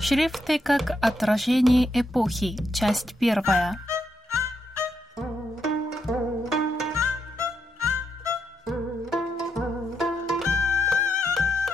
Шрифты как отражение эпохи. Часть первая.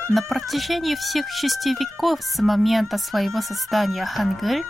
На протяжении всех шести веков с момента своего создания Хангыль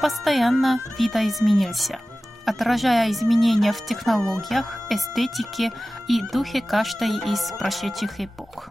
постоянно видоизменился, отражая изменения в технологиях, эстетике и духе каждой из прошедших эпох.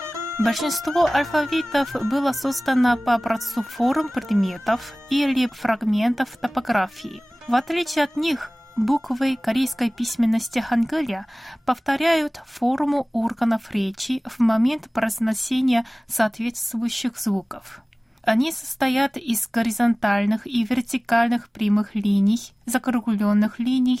Большинство алфавитов было создано по образцу форм предметов или фрагментов топографии. В отличие от них, буквы корейской письменности Хангыля повторяют форму органов речи в момент произношения соответствующих звуков. Они состоят из горизонтальных и вертикальных прямых линий, закругленных линий,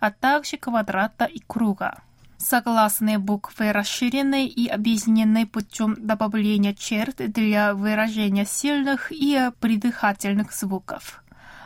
а также квадрата и круга. Согласные буквы расширены и объединены путем добавления черт для выражения сильных и придыхательных звуков.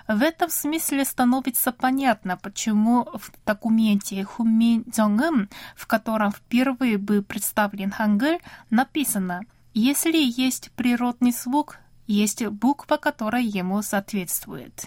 В этом смысле становится понятно, почему в документе Хумин Цзонгым, в котором впервые был представлен Хангыль, написано «Если есть природный звук, есть буква, которая ему соответствует».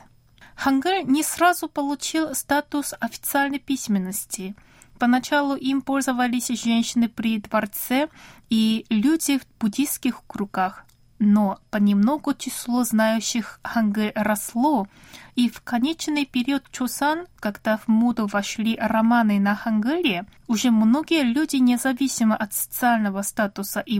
Хангыль не сразу получил статус официальной письменности – Поначалу им пользовались женщины при дворце и люди в буддийских кругах, но понемногу число знающих хангыль росло, и в конечный период Чусан, когда в моду вошли романы на хангыле, уже многие люди, независимо от социального статуса и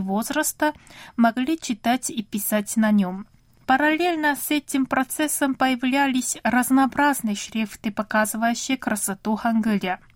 возраста, могли читать и писать на нем. Параллельно с этим процессом появлялись разнообразные шрифты, показывающие красоту хангыля –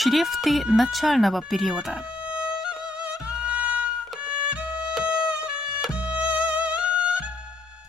Шрифты начального периода.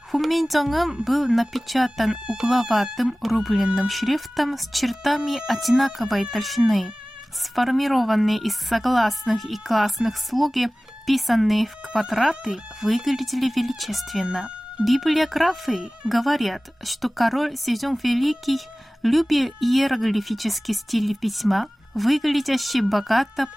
Хуминцонгом был напечатан угловатым рубленным шрифтом с чертами одинаковой толщины, сформированные из согласных и классных слоги, писанные в квадраты, выглядели величественно. Библиографы говорят, что король Сезон Великий любил иероглифический стиль письма, выглядящий богато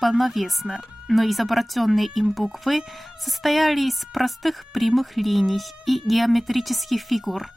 полновесно, но изображенные им буквы состояли из простых прямых линий и геометрических фигур.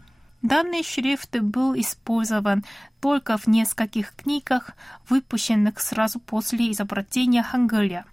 Данный шрифт был использован только в нескольких книгах, выпущенных сразу после изобретения Хангыля.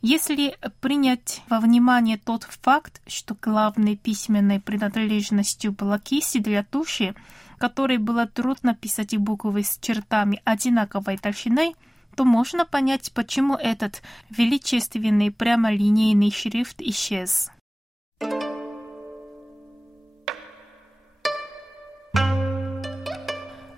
Если принять во внимание тот факт, что главной письменной принадлежностью была кисть для туши, которой было трудно писать буквы с чертами одинаковой толщины, то можно понять, почему этот величественный прямолинейный шрифт исчез.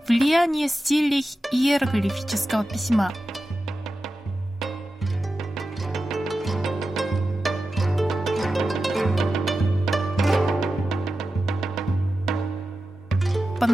Влияние стилей иероглифического письма –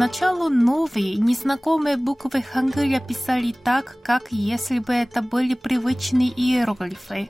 Поначалу новые, незнакомые буквы хангыля писали так, как если бы это были привычные иероглифы.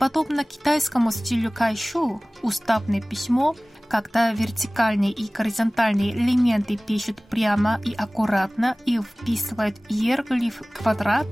Подобно китайскому стилю кайшу, уставное письмо, когда вертикальные и горизонтальные элементы пишут прямо и аккуратно и вписывают иероглиф квадрат,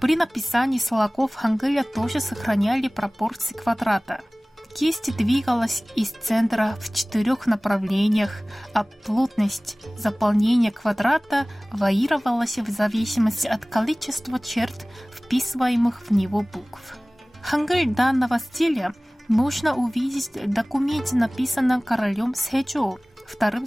при написании слогов хангыля тоже сохраняли пропорции квадрата – Кисть двигалась из центра в четырех направлениях, а плотность заполнения квадрата варьировалась в зависимости от количества черт, вписываемых в него букв. Хангыль данного стиля можно увидеть в документе, написанном королем Сэджо, вторым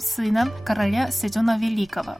сыном короля Сэджона Великого.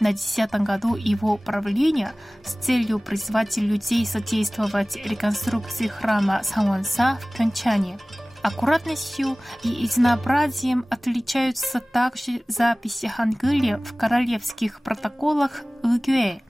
На десятом году его правления с целью призвать людей содействовать реконструкции храма Санванса в Пхенчане. Аккуратностью и единообразием отличаются также записи Хангыля в королевских протоколах Игюэ,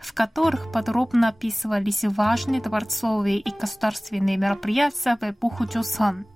в которых подробно описывались важные дворцовые и государственные мероприятия в эпоху Джосан.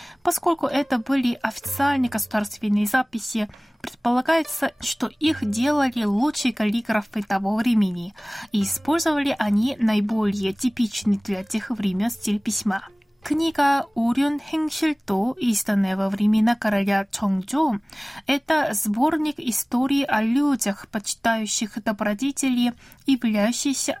Поскольку это были официальные государственные записи, предполагается, что их делали лучшие каллиграфы того времени, и использовали они наиболее типичный для тех времен стиль письма. Книга «Урюн Хэншильто», изданная во времена короля Чонgjо, это сборник истории о людях, почитающих добродетели, являющийся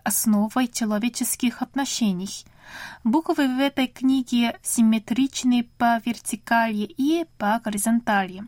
основой человеческих отношений. Буквы в этой книге симметричны по вертикали и по горизонтали.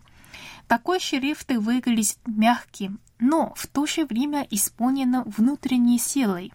Такой шрифт выглядит мягким, но в то же время исполнен внутренней силой.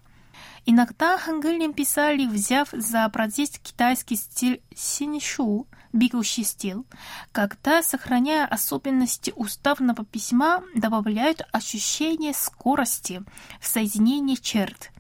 Иногда хангылем писали, взяв за образец китайский стиль синьшу, бегущий стиль, когда, сохраняя особенности уставного письма, добавляют ощущение скорости в соединении черт.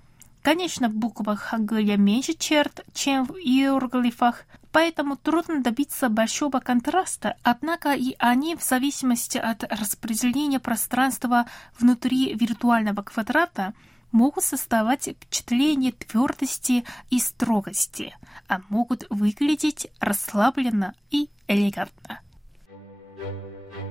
Конечно, в буквах хангыля меньше черт, чем в иероглифах, поэтому трудно добиться большого контраста, однако и они в зависимости от распределения пространства внутри виртуального квадрата – могут создавать впечатление твердости и строгости, а могут выглядеть расслабленно и элегантно.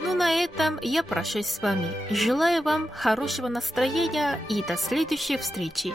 Ну, на этом я прощаюсь с вами. Желаю вам хорошего настроения и до следующей встречи.